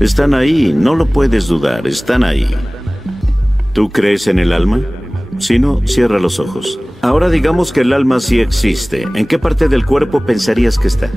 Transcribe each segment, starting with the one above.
Están ahí, no lo puedes dudar, están ahí. ¿Tú crees en el alma? Si no, cierra los ojos. Ahora digamos que el alma sí existe. ¿En qué parte del cuerpo pensarías que está?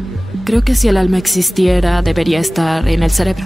Creo que si el alma existiera, debería estar en el cerebro.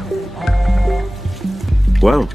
Wow.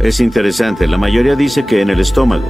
Es interesante. La mayoría dice que en el estómago.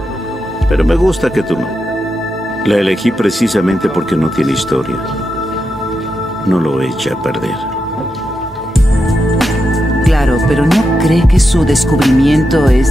Pero me gusta que tú no. La elegí precisamente porque no tiene historia. No lo echa a perder. Claro, pero ¿no cree que su descubrimiento es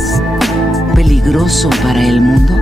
peligroso para el mundo?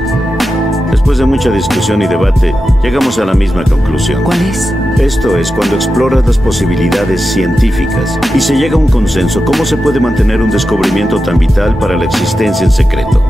Después de mucha discusión y debate, llegamos a la misma conclusión. ¿Cuál es? Esto es cuando exploras las posibilidades científicas y se llega a un consenso, ¿cómo se puede mantener un descubrimiento tan vital para la existencia en secreto?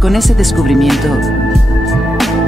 Con ese descubrimiento,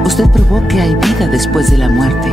usted probó que hay vida después de la muerte.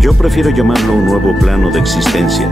Yo prefiero llamarlo un nuevo plano de existencia.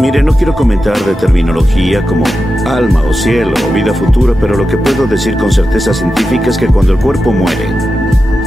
Mire, no quiero comentar de terminología como alma o cielo o vida futura, pero lo que puedo decir con certeza científica es que cuando el cuerpo muere,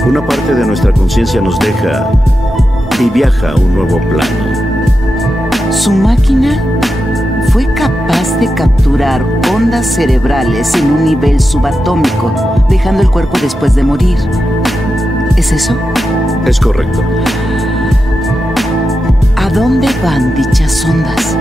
una parte de nuestra conciencia nos deja y viaja a un nuevo plano. Su máquina fue capaz de capturar ondas cerebrales en un nivel subatómico, dejando el cuerpo después de morir. ¿Es eso? Es correcto. ¿A dónde van dichas ondas?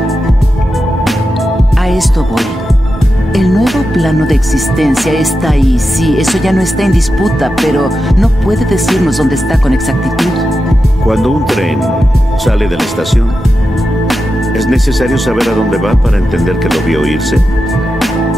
A esto voy. El nuevo plano de existencia está ahí, sí, eso ya no está en disputa, pero no puede decirnos dónde está con exactitud. Cuando un tren sale de la estación, ¿es necesario saber a dónde va para entender que lo vio irse?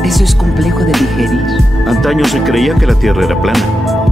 Eso es complejo de digerir. Antaño se creía que la Tierra era plana.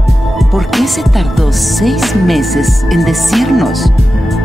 ¿Por qué se tardó seis meses en decirnos?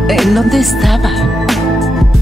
¿En dónde estaba?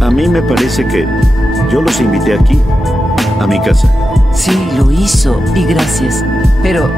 A mí me parece que yo los invité aquí, a mi casa. Sí, lo hizo y gracias. Pero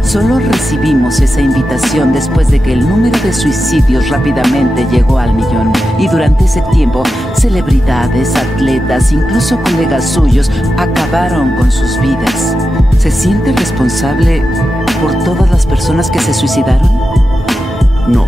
solo recibimos esa invitación después de que el número de suicidios rápidamente llegó al millón. Y durante ese tiempo, celebridades, atletas, incluso colegas suyos acabaron con sus vidas. ¿Se siente responsable por todas las personas que se suicidaron? No.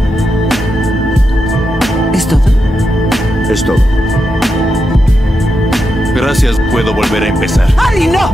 ¿Es todo? Es todo. Gracias, puedo volver a empezar. ¡Ali, no!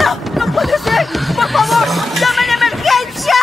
¡No! ¡No puede ser! ¡Por favor! ¡Llamen emergencia!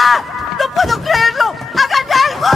¡No puedo creerlo! ¡Hagan algo!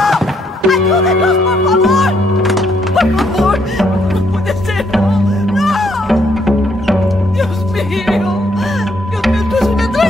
¡Ayúdenos, por favor! ¡Por favor! ¡No puede ser! ¡No! ¡No! ¡Dios mío!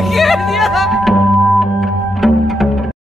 爹爹